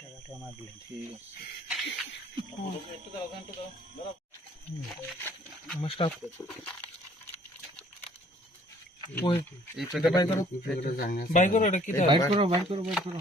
টাকাটা আমার দিলেন ঠিক আছে। নমস্কার। ওই এটা বাই করো। এটা জানি না বাই করো এটা কি এই করো বাইর করো বাইর করো।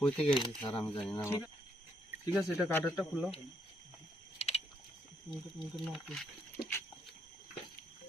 কই থেকে স্যার? আমি জানি না। ঠিক আছে এটা কার্ডেরটা খুলো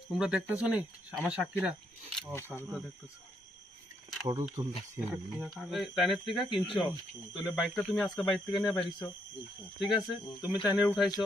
তোমরা দেখতেছো নি? আমার সাক্ষীরা। ও দেখতেছো। ফটো তুলতেছি টাইনের থেকে কিনছো? তাহলে বাইকটা তুমি আজকে বাইক থেকে নিয়ে ঠিক আছে? তুমি টাইনের উঠাইছো।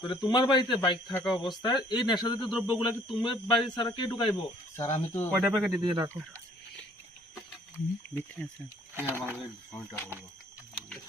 তাহলে তোমার বাড়িতে বাইক থাকা অবস্থায় এই নেশাজাতীয় দ্রব্যগুলা কি তোমার বাড়ি ছাড়া কে ঢুকাইবো? স্যার আমি তো কয়টা প্যাকেট দিয়ে রাখো?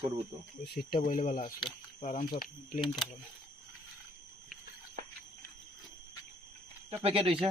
করব তো। সিটটা বইলে বেলা আসলো আরামসে প্লেন থাকল এটা প্যাকেট হইছে।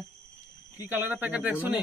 কি কালারের প্যাকেট দেখছ নি?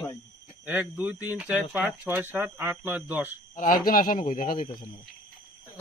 এক দুই তিন চার পাঁচ ছয় সাত আট নয় দশ। আর আরেকজন আসামি কই দেখা যাইতেছে না।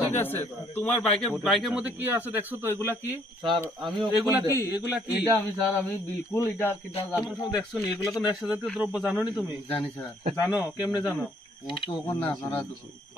ঠিক আছে তোমার বাইকের বাইকের মধ্যে কি আছে দেখছ তো? এগুলা কি? স্যার আমি এগুলা কি? এগুলা কি? এটা আমি স্যার আমি বিলকুল এটা কিটা তুমি সব দেখছ নি? এগুলা তো নেশা জাতীয় দ্রব্য জানো নি তুমি? জানি স্যার। জানো? কেমনে জানো? ও তো ওখান না আপনারা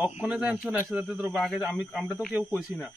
অক্ষণে জানছো নেশা জাতীয় দ্রব্য? আগে আমি আমরা তো কেউ কইছি না।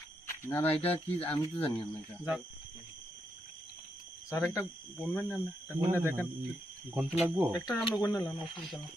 না না এটা কি আমি তো জানি না এটা। স্যার একটা গুনবেন না? একটা গুনে দেখেন। ঘণ্টা লাগবো? একটা আমরা গুনে নিলাম অসুবিধা না।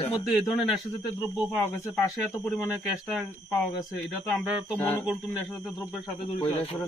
এর মধ্যে এই ধরনের নেশাজাতীয় দ্রব্য পাওয়া গেছে পাশে এত পরিমাণে ক্যাশটা পাওয়া গেছে। এটা তো আমরা তো মনে করুন তুমি নেশাজাতীয় দ্রব্যের সাথে জড়িত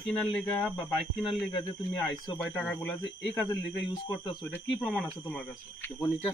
কিনার লিগা বা বাইক কিনার লিগা যে তুমি আইছো বা এই টাকাগুলা যে এই কাজের লিগা ইউজ করতেছো এটা কি প্রমাণ আছে তোমার কাছে?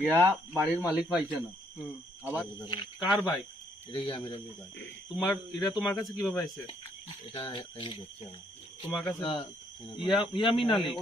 ইয়া বাড়ির মালিক পাইছে না। হুম। আবার? কার বাইক এটা কি আমি তোমার এটা তোমার কাছে কীভাবে আইছে? এটা আমি দেখছি তোমার কাছে? ইয়ামিন আলী।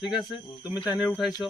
ঠিক- আছে তুমি উঠাইছো।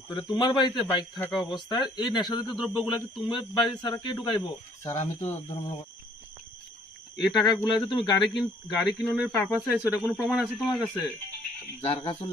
তাহলে তোমার বাড়িতে বাইক থাকা অবস্থায় এই নেশাজাতীয় দ্রব্যগুলা কি তোমার বাড়ি ছাড়া কে ঢুকাইবো? স্যার আমি তো ধরুন এই টাকাগুলা যে তুমি গাড়ি কিন গাড়ি কিনানোর পারপাসে আইছো এটা কোনো প্রমাণ আছে তোমার কাছে? যার কাছে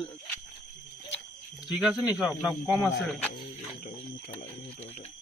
ঠিক আছে নি সব? না কম আছে।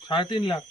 সাড়ে তিন লাখ।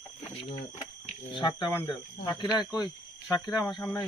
সাতটা বান্ডেল সাকিরা কই? সাকিরা আমার সামনে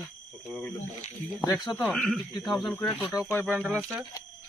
দেখছ তো? ফিফটি থাউজেন্ড করে টোটাল কয় বান্ডেল আছে?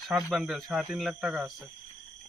সাত বান্ডেল সাড়ে তিন লাখ টাকা আছে।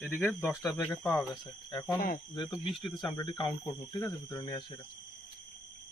এদিকে দশটা প্যাকেট পাওয়া গেছে। এখন যেহেতু বৃষ্টিতে আমরা এটি কাউন্ট করব ঠিক আছে? ভিতরে নিয়ে আসে এটা।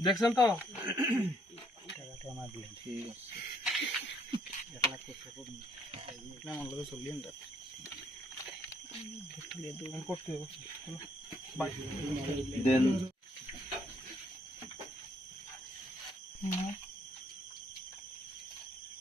দেখছেন তো? টাকাটা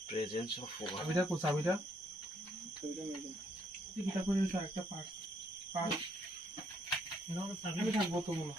প্রেজেন্স অফ চাবিটা কো চাবিটা। টিকিটা করে দিয়েছে একটা পার্স পার্স আমি থাকব তো বলো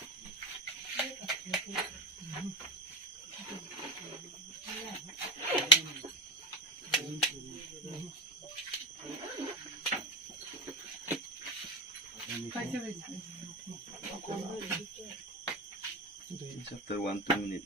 after one two minute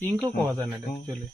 পিঙ্কও পাওয়া যায় না অ্যাকচুয়ালি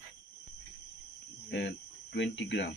20 gram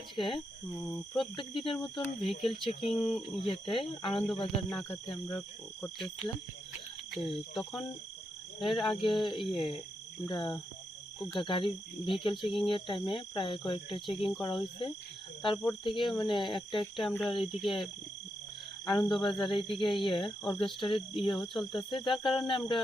আজকে প্রত্যেক দিনের মতন ভেহিকেল চেকিং ইয়েতে আনন্দবাজার নাকাতে আমরা করতেছিলাম। তখন এর আগে ইয়ে আমরা গাড়ি ভেহিকেল চেকিং এর টাইমে প্রায় কয়েকটা চেকিং করা হয়েছে তারপর থেকে মানে একটা একটা আমরা এইদিকে আনন্দবাজার এইদিকে ইয়ে অর্কেস্ট্রারের ইয়েও চলতেছে। যার কারণে আমরা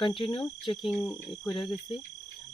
কন্টিনিউ চেকিং করে গেছি।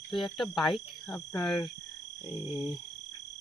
তো একটা বাইক আপনার এই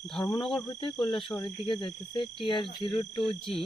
ধর্মনগর হইতে কৈলাসহরের দিকে যাইতেছে TR zero two G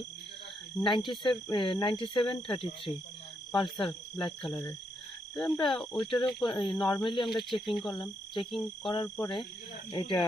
ninety seven ninety seven thirty three Pulsar black কালারের তো আমরা ওইটারও নর্মালি আমরা চেকিং করলাম। চেকিং করার পরে এটা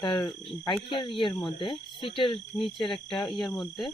তার বাইকের ইয়ের মধ্যে সিটের নিচের একটা ইয়ের মধ্যে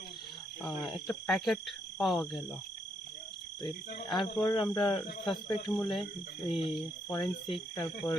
একটা প্যাকেট পাওয়া গেল। তারপর আমরা সাসপেক্ট মূলে এই ফরেন্সিক তারপর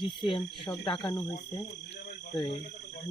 ডিসিএম সব ডাকানো হয়েছে। তো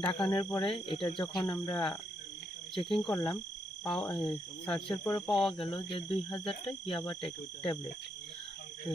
ডাকানোর পরে এটা যখন আমরা চেকিং করলাম পাওয়া সার্চের পরে পাওয়া গেল যে দুই হাজারটা ইয়াবা ট্যাবলেট তো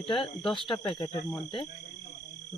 এটা দশটা প্যাকেটের মধ্যে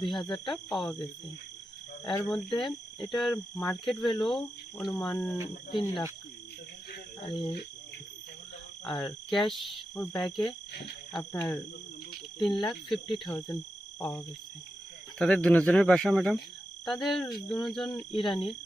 দুই হাজারটা পাওয়া গেছে। এর মধ্যে এটার মার্কেট ভ্যালু অনুমান তিন লাখ। আর আর ক্যাশ ওর ব্যাগে আপনার তিন লাখ ফিফটি থাউজেন্ড পাওয়া গেছে। তাদের দুজনের বাসা ম্যাডাম? তাদের দুজন ইরানির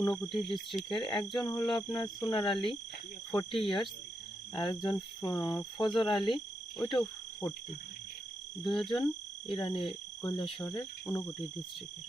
ঊনকোটি ডিস্ট্রিক্টের একজন হলো আপনার সোনার আলী ফোরটি ইয়ার্স আর একজন ফজর আলী ওইটাও ফোরটি দুজন ইরানের কৈলা শহরের ঊনকোটি ডিস্ট্রিক্টের